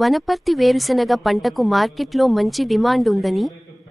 వనపర్తి వేరుశనగ పంటకు మార్కెట్లో మంచి డిమాండ్ ఉందని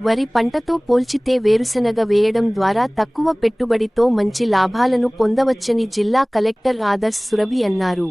వరి పంటతో పోల్చితే వేరుశనగ వేయడం ద్వారా తక్కువ పెట్టుబడితో మంచి లాభాలను పొందవచ్చని జిల్లా కలెక్టర్ ఆదర్శ్ సురభి అన్నారు.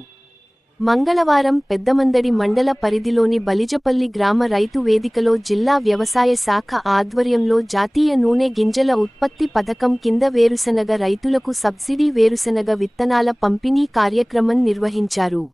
మంగళవారం పెద్దమందడి మండల పరిధిలోని బలిజపల్లి గ్రామ రైతు వేదికలో జిల్లా వ్యవసాయ శాఖ ఆధ్వర్యంలో జాతీయ నూనె గింజల ఉత్పత్తి పథకం కింద వేరుశనగ రైతులకు సబ్సిడీ వేరుశనగ విత్తనాల పంపిణీ కార్యక్రమం నిర్వహించారు.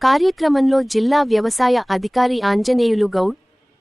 కార్యక్రమంలో జిల్లా వ్యవసాయ అధికారి ఆంజనేయులు గౌడ్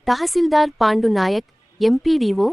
తహసీల్దార్ పాండు నాయక్ ఎంపీడీఓ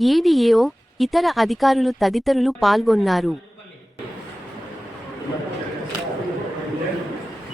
ఏడీఏఓ ఇతర అధికారులు తదితరులు పాల్గొన్నారు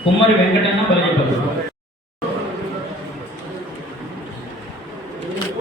కుమ్మరి వెంకటన్న బలిజపల్లి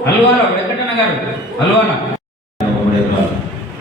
అల్వాల వెంకటన్న గారు ఎకరాలు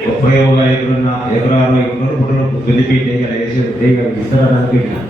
ముప్పై ఒక ఎకరున్న ఎకరా అరవై ఎకరాలు పుట్టలు వెలిపి తీగలు వేసి తీగలు ఇస్తారడానికి ఆ,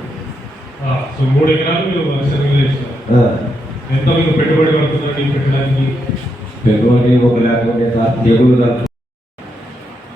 సో మూడు ఎకరాలు మీరు వరుసగా చేస్తారు ఎంత మీకు పెట్టుబడి పడుతుందండి పెట్టడానికి? పెట్టుబడి ఒక లేకపోతే తా- తెగులు కలుపు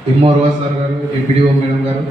ఎంఆర్ రోజ్ సార్ గారు ఎంపీడీఓ మేడం గారు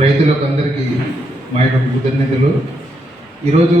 రైతులకు అందరికీ మా యొక్క కృతజ్ఞతలు. ఈరోజు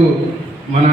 మన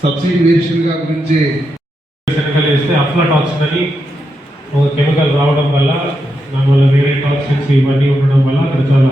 సబ్సిడీ వేరియేషన్గా గురించి వేస్తే అఫ్లాటాక్సిన్ అని ఒక కెమికల్ రావడం వల్ల దానివల్ల వేరే టాక్సిన్స్ ఇవన్నీ ఉండడం వల్ల అక్కడ చాలా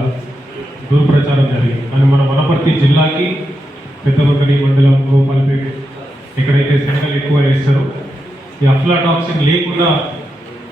దుర్ప్రచారం జరిగింది. కానీ మన వనపర్తి జిల్లాకి పెద్దమక్కడి మండలం గోపాలపేట. ఎక్కడైతే శనగలు ఎక్కువ వేస్తారో ఈ అఫ్లాటాక్సిన్ లేకుండా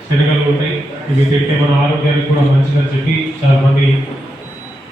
శనగలు ఉంటాయి. ఇవి తింటే మన ఆరోగ్యానికి కూడా మంచిదని చెప్పి చాలా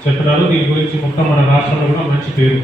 చెప్తున్నారు. దీని గురించి మొత్తం మన రాష్ట్రంలో కూడా మంచి పేరు.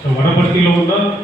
సో వనపర్తిలో ఉన్న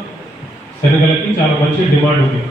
శనగలకి చాలా మంచి డిమాండ్ ఉంది.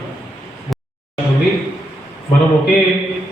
ఉంది. మనం ఒకే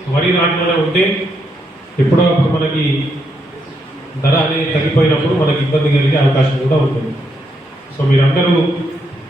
వరి నాటులోనే ఉంటే ఎప్పుడో అప్పుడు మనకి ధర అనేది తగ్గిపోయినప్పుడు మనకి ఇబ్బంది కలిగే అవకాశం కూడా ఉంటుంది. సో మీరందరూ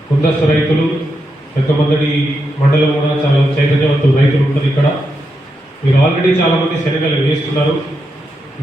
ముందస్తు రైతులు పెద్దమంది మండలం కూడా చాలా చైతన్యవంతులు రైతులు ఉంటారు ఇక్కడ. మీరు ఆల్రెడీ చాలామంది శనగలు వేస్తున్నారు.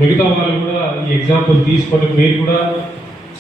మిగతా వాళ్ళు కూడా ఈ ఎగ్జాంపుల్ తీసుకొని మీరు కూడా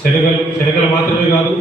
శనగలు శనగలు మాత్రమే కాదు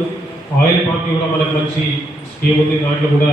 ఆయిల్ పార్టీ కూడా మనకు మంచి స్కీమ్ ఉంది. దాంట్లో కూడా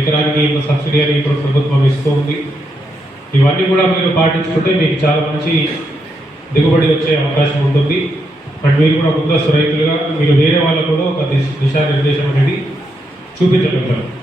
ఎకరానికి సబ్సిడీ అని ఇప్పుడు ప్రభుత్వం ఇస్తూ ఉంది. ఇవన్నీ కూడా మీరు పాటించుకుంటే మీకు చాలా మంచి దిగుబడి వచ్చే అవకాశం ఉంటుంది. అండ్ మీరు కూడా ముందస్తు రైతులుగా మీరు వేరే వాళ్ళకు కూడా ఒక దిశ దిశానిర్దేశం అనేది చూపించగలుగుతారు.